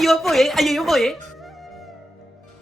അയ്യോ പോയേ അയ്യോ പോയേ.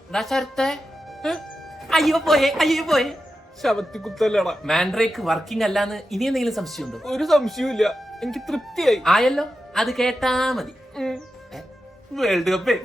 എന്താ ശരത്തെ? അയ്യോ പോയേ അയ്യോ പോയേ. ശവത്തി കുത്തല്ലടാ. മാൻഡ്രേക്ക് വർക്കിംഗ് അല്ലാന്ന് ഇനി എന്തെങ്കിലും സംശയമുണ്ടോ? ഒരു സംശയവുമില്ല. എനിക്ക് തൃപ്തിയായി. ആയല്ലോ? അത് കേട്ടാ മതി. വേൾഡ് കപ്പേ.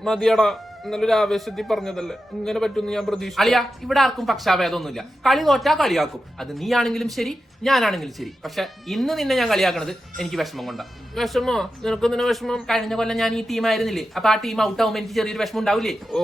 മതിയടാ. ഇന്നലെ ഒരു ആവേശത്തിൽ പറഞ്ഞതല്ലേ? ഇങ്ങനെ പറ്റുമെന്ന് ഞാൻ പ്രതീക്ഷിച്ചു അളിയ ഇവിടെ ആർക്കും പക്ഷാഭേദമൊന്നുമില്ല. കളി തോറ്റാ കളിയാക്കും. അത് നീ ആണെങ്കിലും ശരി ഞാനാണെങ്കിലും ശരി. പക്ഷെ ഇന്ന് നിന്നെ ഞാൻ കളിയാക്കണത് എനിക്ക് വിഷമം കൊണ്ടാ. വിഷമോ? നിനക്ക് നിന്നെ വിഷമം? കഴിഞ്ഞ കൊല്ലം ഞാൻ ഈ ടീം ആയിരുന്നില്ലേ അപ്പൊ ആ ടീം ഔട്ട് ആവുമ്പോ എനിക്ക് ചെറിയൊരു വിഷമം ഉണ്ടാവില്ലേ? ഓ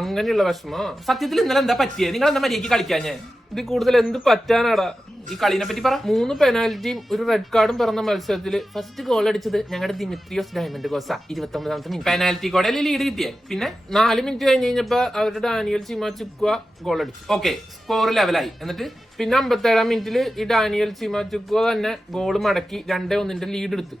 അങ്ങനെയുള്ള വിഷമോ? സത്യത്തിൽ ഇന്നലെ എന്താ പറ്റിയത് നിങ്ങൾ എന്താ മര്യാദയ്ക്ക് കളിക്കാൻ ഞാൻ? ഇത് കൂടുതൽ എന്ത് പറ്റാനാടാ? ഈ കളിനെ പറ്റി പറ. മൂന്ന് പെനാൽറ്റിയും ഒരു റെഡ് കാർഡും പിറന്ന മത്സരത്തിൽ ഫസ്റ്റ് ഗോൾ അടിച്ചത് ഞങ്ങളുടെ ദിമിത്രിയോസ് ഡയമണ്ട് ഗോസ ഇരുപത്തി ഒമ്പതാമത്തെ മിനിറ്റ് പെനാൽറ്റി അല്ലെങ്കിൽ ലീഡ് കിട്ടിയേ? പിന്നെ? നാല് മിനിറ്റ് കഴിഞ്ഞ് കഴിഞ്ഞപ്പോ അവരുടെ ഡാനിയൽ ചിമാച്ചുക്വ ഗോൾ അടിച്ചു. ഓക്കെ സ്കോർ ലെവലായി എന്നിട്ട്? പിന്നെ അമ്പത്തേഴാം മിനിറ്റിൽ ഈ ഡാനിയൽ ചിമാചുക്കോ തന്നെ ഗോൾ മടക്കി രണ്ടേ ഒന്നിന്റെ ലീഡ് എടുത്തു.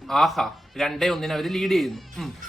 ആഹാ രണ്ടേ ഒന്നിന് അവർ ലീഡ് ചെയ്യുന്നു.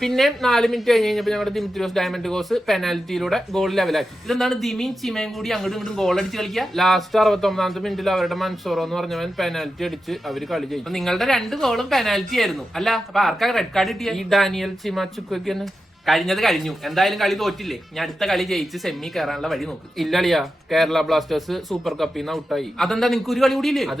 പിന്നെ നാല് മിനിറ്റ് കഴിഞ്ഞ് കഴിഞ്ഞപ്പോ ഞങ്ങളുടെ ദിമിത്രിയോസ് ഡയമണ്ട് കോസ് പെനാൽറ്റിയിലൂടെ ഗോൾ ലെവലാക്കി ഇതെന്താണ് ദിമിയും ചിമയും കൂടി അങ്ങോട്ടും ഇങ്ങോട്ടും ഗോൾ അടിച്ച് കളിക്കുക ലാസ്റ്റ് അറുപത്തി ഒമ്പതാമത്തെ മിനിറ്റിൽ അവരുടെ മൻസോറോ എന്ന് പറഞ്ഞവൻ പെനാൽറ്റി അടിച്ച് അവർ കളി ചെയ്യും നിങ്ങളുടെ രണ്ട് ഗോളും പെനാൽറ്റി ആയിരുന്നു. അല്ല അപ്പൊ ആർക്കാ റെഡ് കാർഡ് കിട്ടിയ? ഈ ഡാനിയൽ ചിമാച്ചുക്വയ്ക്ക് തന്നെ. കഴിഞ്ഞത് കഴിഞ്ഞു. എന്തായാലും കളി തോറ്റില്ലേ? ഞാൻ അടുത്ത കളി ജയിച്ച് സെമി കയറാനുള്ള വഴി നോക്ക്. ഇല്ലളിയാ കേരള ബ്ലാസ്റ്റേഴ്സ് സൂപ്പർ കപ്പിൽ നിന്ന് ഔട്ടായി. അതെന്താ നിങ്ങൾക്ക് ഒരു കളി കൂടിയില്ലേ? അത്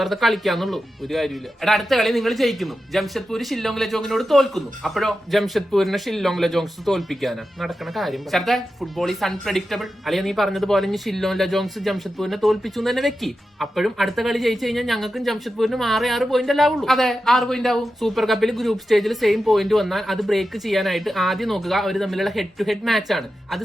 വെറുതെ കളിക്കാന്നുള്ളൂ. ഒരു കാര്യമില്ല എടാ അടുത്ത കളി നിങ്ങൾ ജയിക്കുന്നു. ജംഷഡ്പൂർ ഷില്ലോങ് ലജോങ്ങിനോട് തോൽക്കുന്നു. അപ്പോഴോ? ജംഷഡ്പൂരിനെ ഷില്ലോങ് ലജോങ്സ് തോൽപ്പിക്കാനാ. നടക്കണ കാര്യം. ചേർത്തെ ഫുട്ബോൾ ഈസ് അൺപ്രഡിക്റ്റബിൾ അല്ലെങ്കിൽ നീ പറഞ്ഞതുപോലെ ഇനി ഷില്ലോങ് ലജോങ്സ് ജംഷഡ്പൂരിനെ തോൽപ്പിച്ചു തന്നെ വെക്കി. അപ്പോഴും അടുത്ത കളി ജയിച്ചു കഴിഞ്ഞാൽ ഞങ്ങൾക്കും ജംഷഡ്പൂരിനും ആറ് ആറ് പോയിന്റ് അല്ലാവുള്ളൂ അതെ ആറ് പോയിന്റ് ആവും. സൂപ്പർ കപ്പിൽ ഗ്രൂപ്പ് സ്റ്റേജിൽ സെയിം പോയിന്റ് വന്നാൽ അത് ബ്രേക്ക് ചെയ്യാനായിട്ട് ആദ്യം നോക്കുക. അവർ തമ്മിലുള്ള ഹെഡ് ടു ഹെഡ് മാച്ച് ആണ്. അത്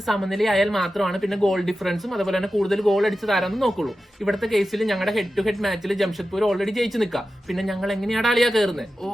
സമനിലയായാൽ മാത്രമാണ് പിന്നെ ഗോൾ ഡിഫറൻസും അതുപോലെ തന്നെ കൂടുതൽ ഗോൾ അടിച്ച് താരാന്ന് നോക്കുള്ളൂ. ഇവിടുത്തെ കേസിൽ ഞങ്ങളുടെ ഹെഡ് ടു ഹെഡ് മാച്ചിൽ ജംഷഡ്പൂർ ഓൾറെഡി ജയിച്ചു നിൽക്കാം പിന്നെ ഞങ്ങൾ എങ്ങനെയാണ് അളിയാ കയറുന്നത് ഓ.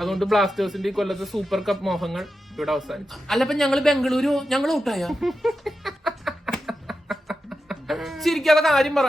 അതുകൊണ്ട് ബ്ലാസ്റ്റേഴ്സിന്റെ ഈ കൊല്ലത്തെ സൂപ്പർ കപ്പ് മോഹങ്ങൾ ഇവിടെ അവസാനിച്ചു. അല്ല അപ്പൊ ഞങ്ങൾ ബംഗളൂരു ഞങ്ങൾ ഔട്ടായ? ചിരിക്കാതെ കാര്യം പറ.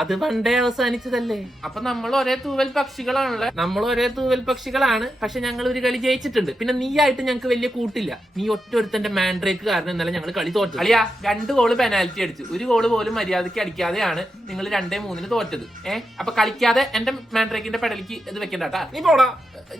അത് പണ്ടേ അവസാനിച്ചതല്ലേ? അപ്പൊ നമ്മൾ ഒരേ തൂവൽ പക്ഷികളാണല്ലേ. നമ്മൾ ഒരേ തൂവൽ പക്ഷികളാണ്. പക്ഷെ ഞങ്ങൾ ഒരു കളി ജയിച്ചിട്ടുണ്ട്. പിന്നെ നീ ആയിട്ട് ഞങ്ങൾക്ക് വലിയ കൂട്ടില്ല. നീ ഒറ്റൊരുത്തന്റെ മാൻഡ്രേക്ക് കാരണം ഇന്നലെ ഞങ്ങൾ കളി തോറ്റു അളിയാ രണ്ട് ഗോൾ പെനാൽറ്റി അടിച്ചു. ഒരു ഗോൾ പോലും മര്യാദയ്ക്ക് അടിക്കാതെയാണ് നിങ്ങൾ രണ്ടേ മൂന്നിന് തോറ്റത്. ഏഹ് അപ്പൊ കളിക്കാതെ എന്റെ മാൻഡ്രേക്കിന്റെ പെടലിക്ക് ഇത് വെക്കണ്ടാ നീ പോടാ.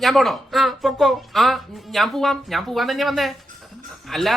ഞാൻ പോണോ? ആ പൊക്കോ. ആ ഞാൻ പോവാം. ഞാൻ പോവാൻ തന്നെ വന്നേ. അല്ല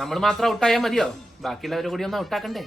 നമ്മൾ മാത്രം ഔട്ടായാൽ മതിയോ? ബാക്കിയുള്ളവരെ കൂടി ഒന്ന് ഔട്ടാക്കണ്ടേ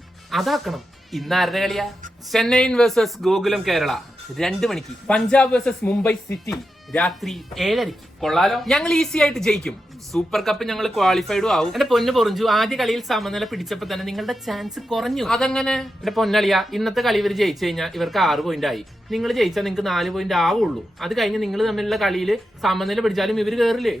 അതാക്കണം. ഇന്ന് ആരുടെ കളിയാ? ചെന്നൈയിൻ വേഴ്സസ് ഗോകുലം കേരള. രണ്ട് മണിക്ക്. Punjab versus Mumbai city. രാത്രി ഏഴരയ്ക്ക്. കൊള്ളാലോ. ഞങ്ങൾ ഈസി ആയിട്ട് ജയിക്കും. സൂപ്പർ കപ്പ് ഞങ്ങൾ ക്വാളിഫൈഡും ആവും. എന്റെ പൊന്നു പൊറിഞ്ചു ആദ്യ കളിയിൽ സമനില പിടിച്ചപ്പോ തന്നെ നിങ്ങളുടെ ചാൻസ് കുറഞ്ഞു. അതങ്ങനെ? എന്റെ പൊന്നളിയ ഇന്നത്തെ കളി ഇവർ ജയിച്ചു കഴിഞ്ഞാൽ ഇവർക്ക് ആറ് പോയിന്റ് ആയി. നിങ്ങൾ ജയിച്ചാൽ നിങ്ങൾക്ക് നാല് പോയിന്റ് ആവുള്ളൂ. അത് കഴിഞ്ഞ് നിങ്ങൾ തമ്മിലുള്ള കളിയിൽ സമനില പിടിച്ചാലും ഇവർ കേറില്ലേ?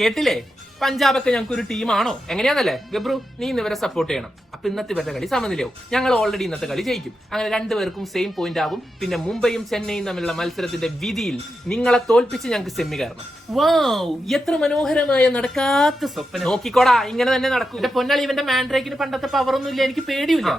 കേട്ടില്ലേ? പഞ്ചാബൊക്കെ ഞങ്ങൾക്ക് ഒരു ടീമാണോ എങ്ങനെയാണല്ലേ ഗബ്രു നീ ഇന്ന് ഇവരെ സപ്പോർട്ട് ചെയ്യണം. അപ്പൊ ഇന്നത്തെ ഇവരുടെ കളി സമനിലയാവും. ഞങ്ങൾ ഓൾറെഡി ഇന്നത്തെ കളി ജയിക്കും. അങ്ങനെ രണ്ടുപേർക്കും സെയിം പോയിന്റ് ആവും. പിന്നെ മുംബൈയും ചെന്നൈയും തമ്മിലുള്ള മത്സരത്തിന്റെ വിധിയിൽ നിങ്ങളെ തോൽപ്പിച്ച് ഞങ്ങൾക്ക് സെമി കയറണം. വാവ് എത്ര മനോഹരമായ നടക്കാത്ത സ്വപ്നം. നോക്കിക്കോടാ ഇങ്ങനെ തന്നെ നടക്കും. എന്റെ പൊന്നാളി ഇവന്റെ മാൻഡ്രേക്കിന് പണ്ടത്തെ പവർ ഒന്നും ഇല്ല എനിക്ക് പേടിയില്ല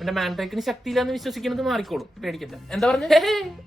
എന്റെ മാൻഡ്രേക്കിന് ശക്തിയില്ലാന്ന് വിശ്വസിക്കുന്നത് മാറിക്കോളും. പേടിക്കണ്ട. എന്താ പറഞ്ഞ?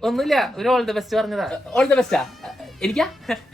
ഒന്നുമില്ല. ഒരു ഓൾ ദ ബെസ്റ്റ് പറഞ്ഞതാ. ഓൾ ദ ബെസ്റ്റാ എനിക്കാ?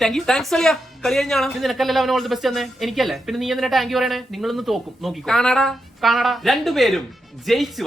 താങ്ക് യു താങ്ക്സ് അളിയാ. കളി കഴിഞ്ഞാണോ നിനക്കല്ലല്ലോ അവൻ ഓൾ ദ ബെസ്റ്റ് തന്നെ എനിക്കല്ലേ? പിന്നെ നീ എന്തിനാ യു പറയണേ? നിങ്ങളൊന്ന് തോക്കും. നോക്കി കാണാടാ. കാണാടാ. രണ്ടുപേരും ജയിച്ചു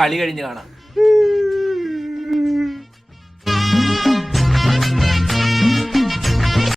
കളി കഴിഞ്ഞ് കാണാം.